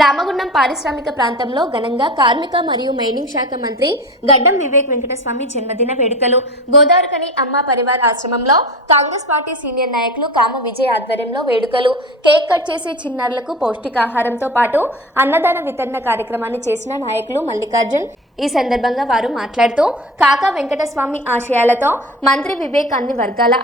రామగుండం పారిశ్రామిక ప్రాంతంలో ఘనంగా కార్మిక మరియు మైనింగ్ శాఖ మంత్రి గడ్డం వివేక్ వెంకటస్వామి జన్మదిన వేడుకలు. గోదావరికని అమ్మ పరివార్ ఆశ్రమంలో కాంగ్రెస్ పార్టీ సీనియర్ నాయకులు కామ విజయ్ ఆధ్వర్యంలో వేడుకలు. కేక్ కట్ చేసి చిన్నారులకు పౌష్టికాహారంతో పాటు అన్నదాన వితరణ కార్యక్రమాన్ని చేసిన నాయకులు మల్లికార్జున్ ఈ సందర్భంగా వారు మాట్లాడుతూ కాకా వెంకటస్వామి ఆశయాలతో మంత్రి వివేక్ అన్ని వర్గాల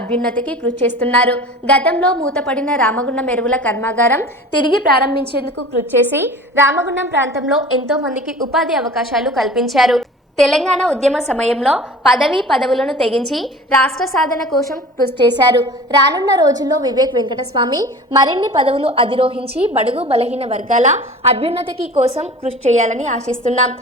అభ్యున్నతికి కృషి చేస్తున్నారు. గతంలో మూతపడిన రామగుండం ఎరువుల కర్మాగారం తిరిగి ప్రారంభించేందుకు కృషి చేసి రామగుండం ప్రాంతంలో ఎంతో మందికి ఉపాధి అవకాశాలు కల్పించారు. తెలంగాణ ఉద్యమ సమయంలో పదవి పదవులను తెగించి రాష్ట్ర సాధన కోసం కృషి చేశారు. రానున్న రోజుల్లో వివేక్ వెంకటస్వామి మరిన్ని పదవులు అధిరోహించి బడుగు బలహీన వర్గాల అభ్యున్నతికి కోసం కృషి చేయాలని ఆశిస్తున్నాం.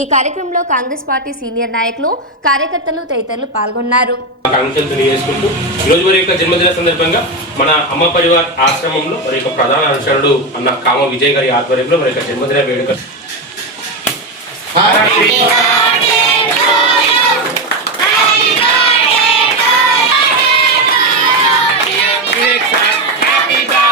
ఈ కార్యక్రమంలో కాంగ్రెస్ పార్టీ సీనియర్ నాయకులు కార్యకర్తలు తదితరులు పాల్గొన్నారు. ఆకాంక్షలు తెలియజేసుకుంటూ ఈరోజు వారి యొక్క జన్మదిన సందర్భంగా మన అమ్మ పరివార్ ఆశ్రమంలో వారి యొక్క ప్రధాన అనుచరుడు అన్న కామ విజయ్ గారి ఆధ్వర్యంలో వారి యొక్క జన్మదిన వేడుక.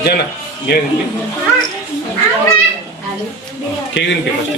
Jangan, gini. కేక్ తినిపి ఫస్ట్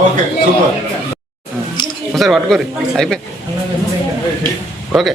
ఓకే సూపర్ ఒకసారి పట్టుకోరి. అయిపోయి. ఓకే.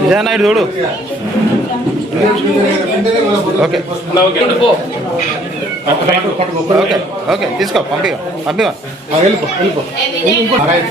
విజయనాయుడు చూడు. ఓకే. ఓకే. ఓకే ఓకే తీసుకో పంపి పంపివా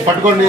పట్టుకోండి.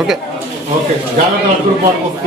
Okay okay. జాగ్రత్త పట్టుకుని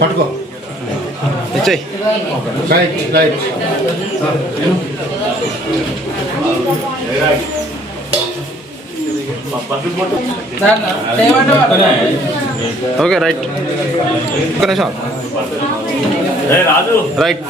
పట్టుకో ఇచ్చేయి రైట్ రైట్ ఓకే రైట్. ఒక్క నిమిషం. రైట్.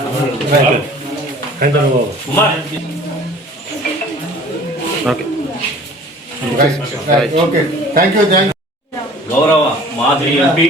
గౌరవ మాజీ ఎంపీ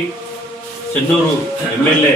చెన్నూరు ఎమ్మెల్యే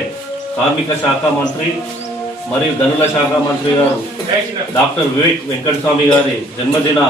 కార్మిక శాఖ మంత్రి మరియు గనుల శాఖ మంత్రి గారు డాక్టర్ వివేక్ వెంకటస్వామి గారి జన్మదిన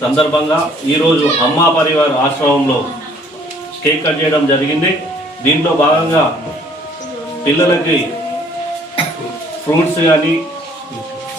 సందర్భంగా ఈరోజు అమ్మా పరివార్ ఆశ్రమంలో కేక్ కట్ చేయడం జరిగింది. దీంట్లో భాగంగా పిల్లలకి ఫ్రూట్స్ కానీ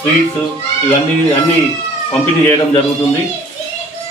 స్వీట్స్ ఇవన్నీ అన్నీ పంపిణీ చేయడం జరుగుతుంది.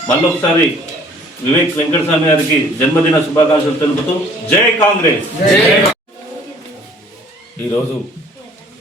మళ్ళొకసారి వివేక్ వెంకటస్వామి గారికి జన్మదిన శుభాకాంక్షలు తెలుపుతూ జై కాంగ్రెస్! ఈరోజు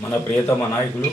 మన ప్రియతమ నాయకులు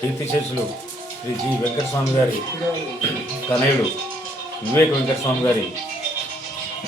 కీర్తిశేషులు శ్రీ జి వెంకటస్వామి గారి తనయుడు వివేక్ వెంకటస్వామి గారి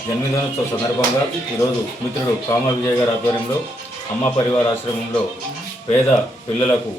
జన్మదినోత్సవ సందర్భంగా ఈరోజు మిత్రుడు కామ విజయ్ గారి ఆధ్వర్యంలో అమ్మ పరివార ఆశ్రమంలో పేద పిల్లలకు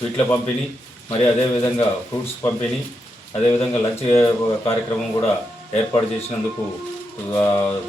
స్వీట్ల పంపిణీ మరి అదేవిధంగా ఫ్రూట్స్ పంపిణీ అదేవిధంగా లంచ్ కార్యక్రమం కూడా ఏర్పాటు చేసినందుకు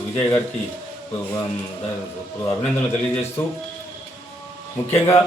విజయ్ గారికి అభినందనలు తెలియజేస్తూ ముఖ్యంగా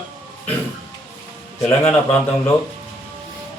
తెలంగాణ ప్రాంతంలో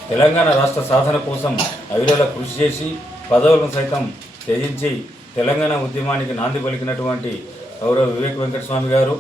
తెలంగాణ రాష్ట్ర సాధన కోసం అవిరల కృషి చేసి పదవులను సైతం త్యజించి తెలంగాణ ఉద్యమానికి నాంది పలికినటువంటి గౌరవ వివేక్ వెంకటస్వామి గారు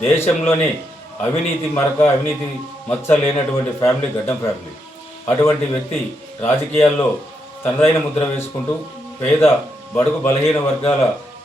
దేశంలోనే అవినీతి మరక అవినీతి మచ్చ లేనటువంటి ఫ్యామిలీ గడ్డం ఫ్యామిలీ. అటువంటి వ్యక్తి రాజకీయాల్లో తనదైన ముద్ర వేసుకుంటూ పేద బడుగు బలహీన వర్గాల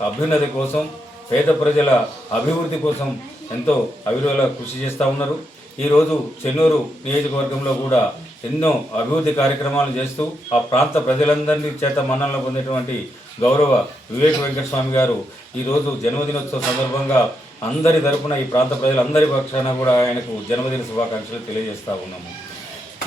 అభ్యున్నతి కోసం పేద ప్రజల అభివృద్ధి కోసం ఎంతో అవిరల కృషి చేస్తూ ఉన్నారు. ఈరోజు చెన్నూరు నియోజకవర్గంలో కూడా ఎన్నో అభివృద్ధి కార్యక్రమాలు చేస్తూ ఆ ప్రాంత ప్రజలందరినీ చేత మన్ననలు పొందేటువంటి గౌరవ వివేక వెంకటస్వామి గారు ఈరోజు జన్మదినోత్సవ సందర్భంగా అందరి తరపున ఈ ప్రాంత ప్రజలందరి పక్షాన కూడా ఆయనకు జన్మదిన శుభాకాంక్షలు తెలియజేస్తూ ఉన్నాము.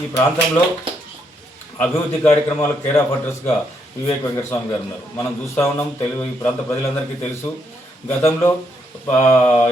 ఈ ప్రాంతంలో అభివృద్ధి కార్యక్రమాల కేర్ ఆఫ్ అడ్రస్గా వివేక్ వెంకటస్వామి గారు ఉన్నారు. మనం చూస్తూ ఉన్నాం తెలుగు ఈ ప్రాంత ప్రజలందరికీ తెలుసు. గతంలో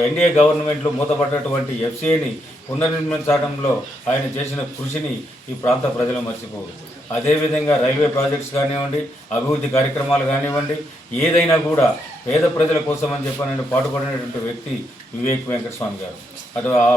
ఎన్డీఏ గవర్నమెంట్లో మూతపడ్డటువంటి ఎఫ్సీఐని పునర్నిర్మించడంలో ఆయన చేసిన కృషిని ఈ ప్రాంత ప్రజలు మర్చిపోరు. అదేవిధంగా రైల్వే ప్రాజెక్ట్స్ కానివ్వండి అభివృద్ధి కార్యక్రమాలు కానివ్వండి ఏదైనా కూడా పేద ప్రజల కోసం అని చెప్పని పాటుపడినటువంటి వ్యక్తి వివేక్ వెంకటస్వామి గారు. అటు ఆ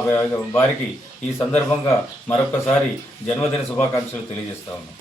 వారికి ఈ సందర్భంగా మరొకసారి జన్మదిన శుభాకాంక్షలు తెలియజేస్తా ఉన్నాం.